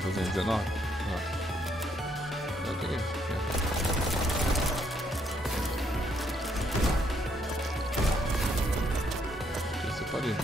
fazer 19? Ó. Ok. Você pode ir.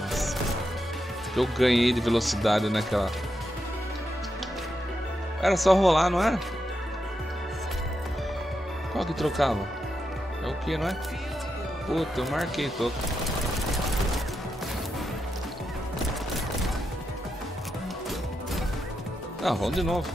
Nossa. Eu ganhei de velocidade naquela. Era só rolar, não era? Qual que trocava? É o que, não é? Puta, eu marquei todo. Ah, vamos de novo.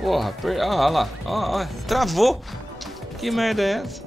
Porra, per... ah, lá. Ah, ah, travou. Que merda é essa?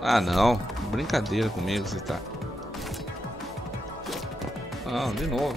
Ah, não. Brincadeira comigo você tá. Não, de novo.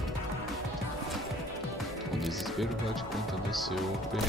Desespero vai de conta do seu peito.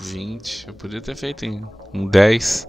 Vinte. Eu podia ter feito em um dez.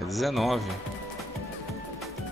É 19.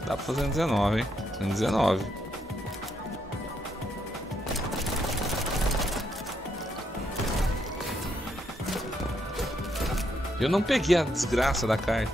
Dá pra fazer 19, hein? 19. Eu não peguei a desgraça da carta.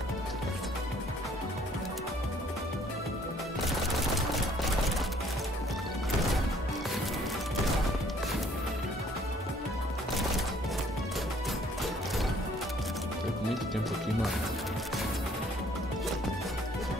Perco muito tempo aqui, mano.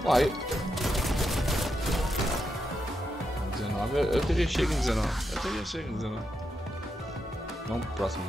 Uai. 19, eu, teria chego em 19. Eu teria chego em 19. Vamos pro próximo.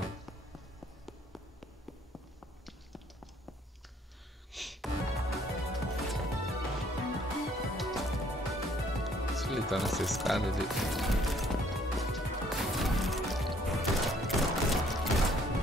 Ele tá nessa escada ali.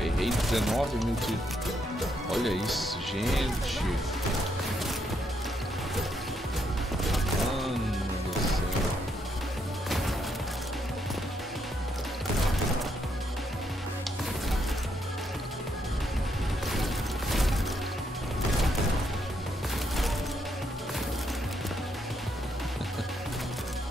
Errei 19 mil tiros. Olha isso, gente.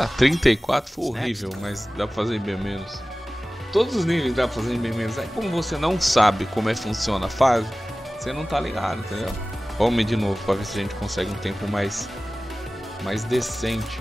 Tá, 34 foi horrível, mas dá pra fazer bem menos. Todos os níveis dá pra fazer bem menos. Aí como você não sabe como é que funciona a fase, você não tá ligado, entendeu? Vamos medir de novo pra ver se a gente consegue um tempo mais, mais decente.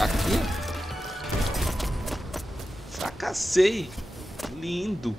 Aqui. Fracassei. Lindo.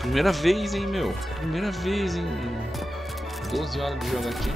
Primeira vez, hein, meu? Primeira vez, hein? 12 horas de jogatina.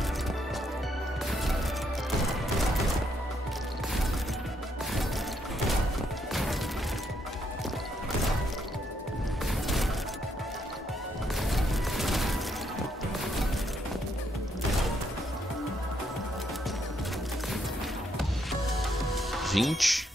Vinte.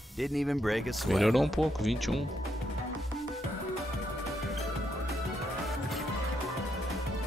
Melhorou um pouco, 21.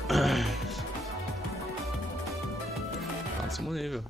Máximo nível.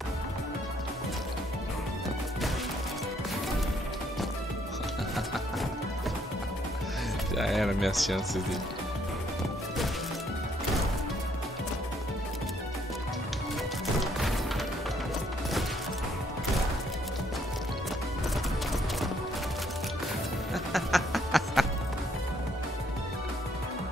Já era minhas chances de.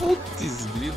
Putz, grilo.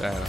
Já era.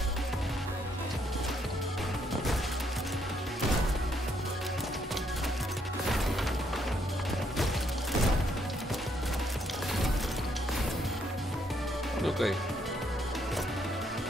Soco aí.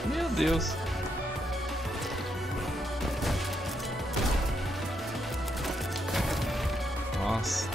Meu Deus. Nossa.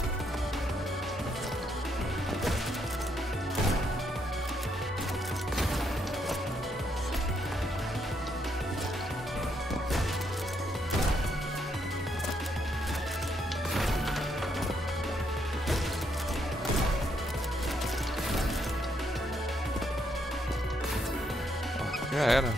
Já era.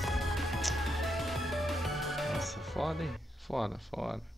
Nossa, foda, hein? Foda, foda.